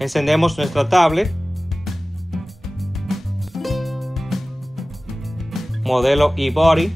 Encendemos nuestra tablet. Modelo eBody.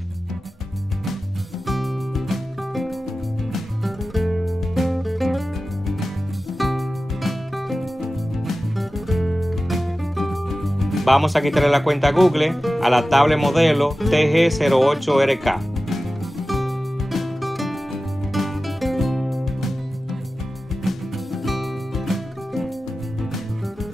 Vamos a quitarle la cuenta Google a la tablet modelo TG08RK.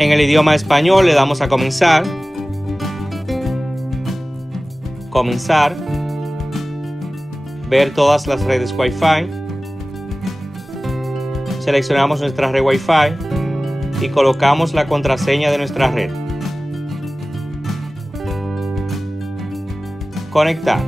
En el idioma español le damos a comenzar. Comenzar. Ver todas las redes Wi-Fi. Seleccionamos nuestra red Wi-Fi y colocamos la contraseña de nuestra red. Conectar.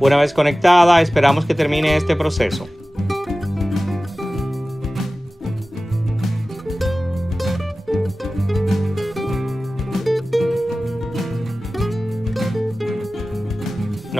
Una vez conectada, esperamos que termine este proceso.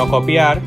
No copiar.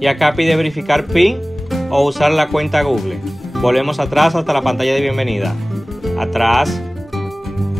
Y acá pide verificar PIN o usar la cuenta Google. Volvemos atrás hasta la pantalla de bienvenida. Atrás,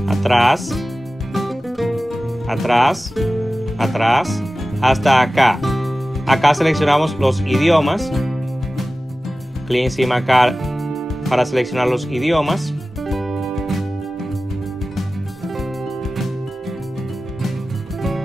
atrás, atrás, atrás, hasta acá. Acá seleccionamos los idiomas. Clic encima acá para seleccionar los idiomas.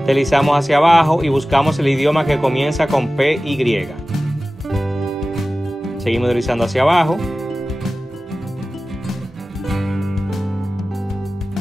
Deslizamos hacia abajo y buscamos el idioma que comienza con PY. Seguimos deslizando hacia abajo.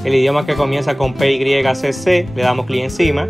El idioma que comienza con PYCC, le damos clic encima.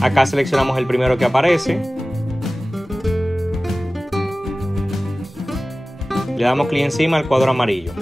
Acá seleccionamos el primero que aparece. Le damos clic encima al cuadro amarillo.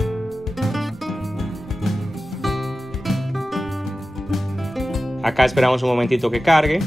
Acá esperamos un momentito que cargue.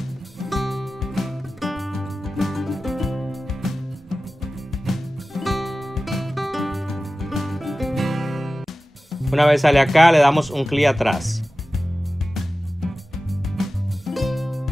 Una vez sale acá, le damos un clic atrás.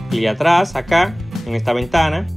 Clic atrás, acá, en esta ventana.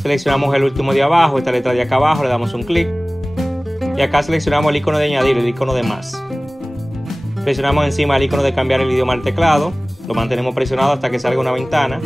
Seleccionamos el último de abajo, esta letra de acá abajo, le damos un clic. Y acá seleccionamos el icono de añadir, el icono de más. Presionamos encima el icono de cambiar el idioma al teclado. Lo mantenemos presionado hasta que salga una ventana.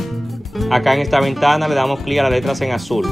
Acá en esta ventana le damos clic a las letras en azul.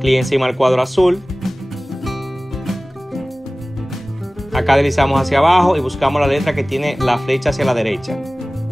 Clic encima del cuadro azul. Acá deslizamos hacia abajo y buscamos la letra que tiene la flecha hacia la derecha.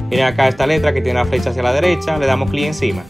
Miren acá esta letra que tiene la flecha hacia la derecha, le damos clic encima.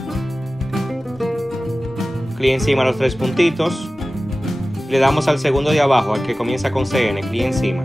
Clic encima de los tres puntitos le damos al segundo de abajo, al que comienza con CN, clic encima.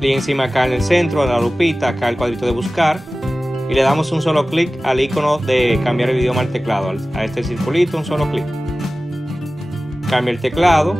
Clic encima acá en el centro, a la lupita, acá el cuadrito de buscar. Y le damos un solo clic al icono de cambiar el idioma al teclado, a este circulito, un solo clic. Cambia el teclado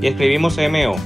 y escribimos MO.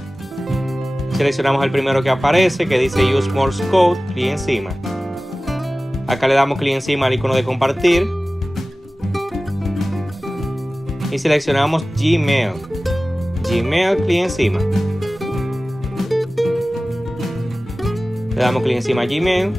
Seleccionamos el primero que aparece, que dice Use Morse Code, clic encima. Acá le damos clic encima al icono de compartir y seleccionamos Gmail. Gmail, clic encima. Le damos clic encima a Gmail.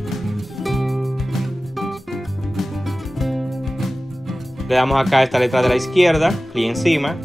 Le damos acá esta letra de la izquierda, clic encima.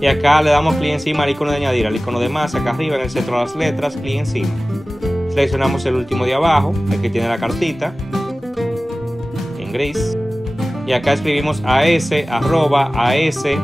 Y acá le damos clic encima al icono de añadir, al icono de más, acá arriba en el centro de las letras, clic encima. Seleccionamos el último de abajo, el que tiene la cartita, en gris y acá escribimos as arroba as.c.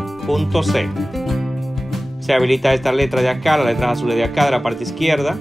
Se habilita esta letra de acá, la letra azul de acá de la parte izquierda.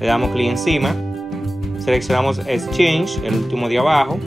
Le damos clic encima. Seleccionamos Exchange, el último de abajo.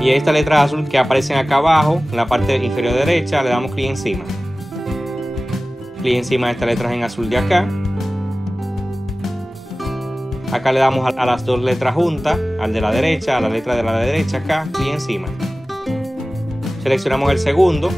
Y esta letra azul que aparecen acá abajo, en la parte inferior derecha, le damos clic encima. Clic encima de esta letra en azul de acá. Acá le damos a las dos letras juntas, al de la derecha, a la letra de la derecha acá, y encima. Seleccionamos el segundo,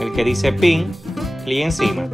el que dice pin, clic encima.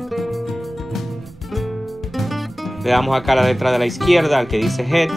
Le damos acá a la letra de la izquierda al que dice Head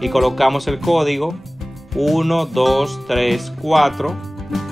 y colocamos el código 1, 2, 3, 4.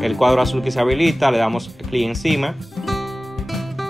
El cuadro azul que se habilita, le damos clic encima.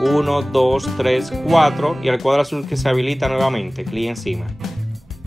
1, 2, 3, 4 y el cuadro azul que se habilita nuevamente, clic encima.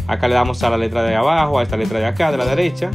Acá le damos a la letra de abajo, a esta letra de acá, de la derecha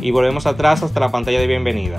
y volvemos atrás hasta la pantalla de bienvenida.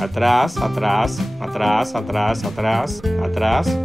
Atrás, atrás, atrás, atrás, atrás, atrás.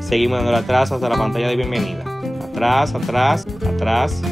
Seguimos dando atrás hasta la pantalla de bienvenida. Atrás, atrás, atrás,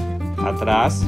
atrás,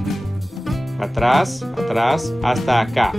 atrás, atrás, hasta acá.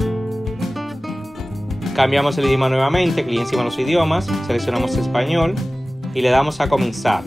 Cambiamos el idioma nuevamente, clic encima de los idiomas, seleccionamos español y le damos a comenzar.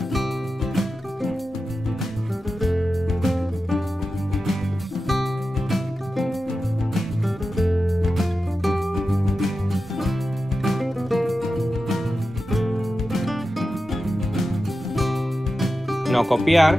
No copiar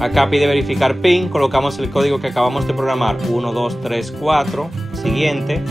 Acá pide verificar PIN, colocamos el código que acabamos de programar, 1, 2, 3, 4, siguiente.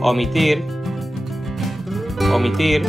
Omitir, omitir.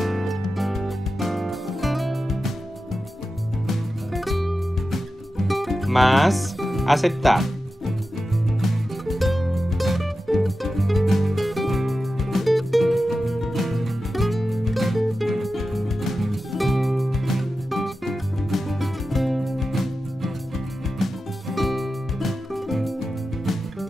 Más, aceptar.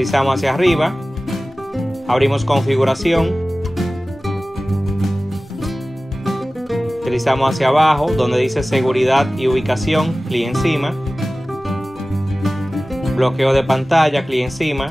Deslizamos hacia arriba, abrimos configuración, deslizamos hacia abajo donde dice seguridad y ubicación, clic encima, bloqueo de pantalla, clic encima,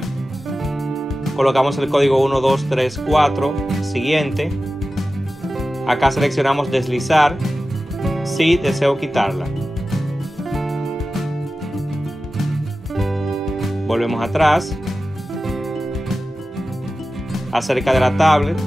colocamos el código 1234, siguiente, acá seleccionamos deslizar, si deseo quitarla. Volvemos atrás, acerca de la tablet.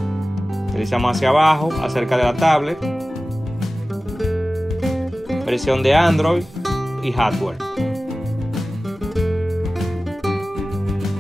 Deslizamos hacia abajo, acerca de la tablet. Versión de Android y hardware.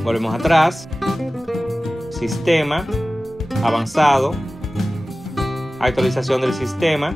Volvemos atrás. Sistema. Avanzado. Actualización del sistema.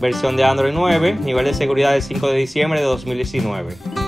Versión de Android 9. Nivel de seguridad del 5 de diciembre de 2019.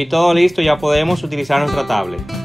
Y todo listo, ya podemos utilizar nuestra tablet.